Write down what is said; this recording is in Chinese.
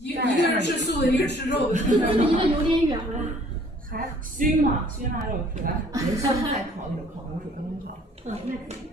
一一个人吃素的，一个吃肉的，一个有点远了。还熏吗，熏腊肉出来。熏香烤那种烤红薯，刚刚烤。嗯，那可以。